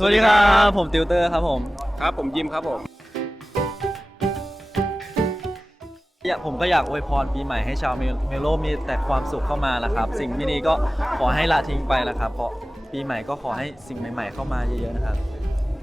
สวัสดีครับ ผมติวเตอร์ครับผมครับ ผมยิมครับผมอยากผมก็อยากอวยพรปีใหม่ให้ชาวเมเมโลมีแต่ความสุขเข้ามานะครับ สิ่งไม่ดีก็ขอให้ละทิ้งไปนะครับ เพราะปีใหม่ก็ขอให้สิ่งใหม่ ๆ เข้ามาเยอะๆนะครับ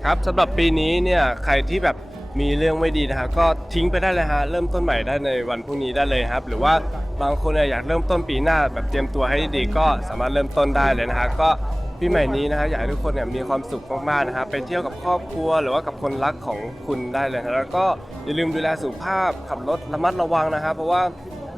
ครับสำหรับปีนี้เนี่ยใครที่แบบมีเรื่องไม่ดีนะฮะก็ทิ้งไปได้เลยฮะเริ่มต้นใหม่ได้ในวันพรุ่งนี้ได้เลยครับ หรือว่าบางคนเนี่ยอยากเริ่มต้นปีหน้าแบบเตรียมตัวให้ดีก็สามารถเริ่มต้นได้เลยนะฮะก็ ปีใหม่นี้นะฮะอยากให้ทุกคนเนี่ยมีความสุขมากๆนะฮะไปเที่ยวกับครอบครัวหรือว่ากับคนรักของคุณได้เลยนะแล้วก็อย่าลืมดูแลสุขภาพขับรถระมัดระวังนะครับ เพราะว่า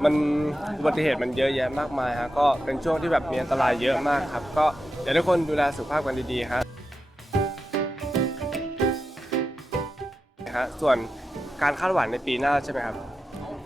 มันอุบัติเหตุมันเยอะแยะมากมายฮะก็เป็นช่วงที่แบบมีอันตรายเยอะมากครับก็อยากให้ทุกคนดูแลสุขภาพกันดีๆครับฮะส่วนการคาดหวังในปีหน้าใช่ไหมครับ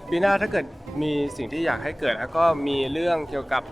ปีหน้าถ้าเกิด มีสิ่งที่อยากให้เกิดแล้วก็มีเรื่องเกี่ยวกับ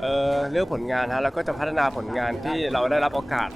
เอ่อเรื่องผลงานฮะแล้วก็จะพัฒนาผลงานที่เราได้รับโอกาส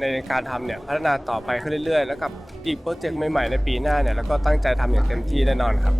ในการทำเนี่ยพัฒนาต่อไปขึ้นเรื่อย ๆ แล้วกับอีกโปรเจกต์ใหม่ๆในปีหน้าเนี่ยแล้วก็ตั้งใจทำอย่างเต็มที่แน่นอนครับ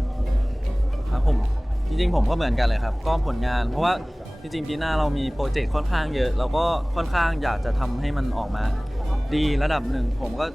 ครับผมจริงๆผมก็เหมือนกันเลยครับ ก็ผลงาน เพราะว่าจริงๆปีหน้าเรามีโปรเจกต์ค่อนข้างเยอะเราก็ค่อนข้างอยากจะทำให้มันออกมา ดีระดับหนึ่ง ผมก็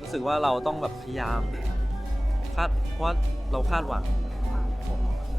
รู้สึกว่าเราต้องแบบพยายามคาดเพราะว่าเราคาดหวัง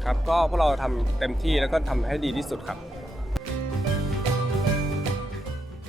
ครับก็พวกเราทำเต็มที่แล้วก็ทำให้ดีที่สุดครับ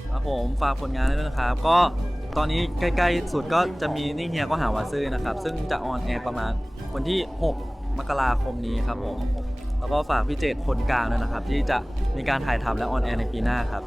ครับผมฝากผลงานด้วยนะครับ ก็ตอนนี้ใกล้ๆสุดก็จะมีนิ่งเฮียก็หาวาซื่อนะครับ ซึ่งจะออนแอร์ประมาณวันที่ 6 มกราคมนี้ครับผม แล้วก็ฝากพี่เจตคนกลางด้วยนะครับ ที่จะมีการถ่ายทำและออนแอร์ในปีหน้าครับ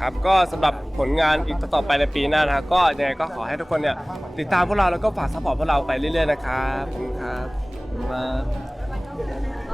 ครับก็สำหรับผลงานอีกต่อไปในปีหน้านะฮะก็ยังไงก็ขอให้ทุกคนเนี่ยติดตามพวกเราแล้วก็ฝากซัพพอร์ตพวกเราไปเรื่อยๆนะครับขอบคุณครับ ขอบคุณครับ Thank you.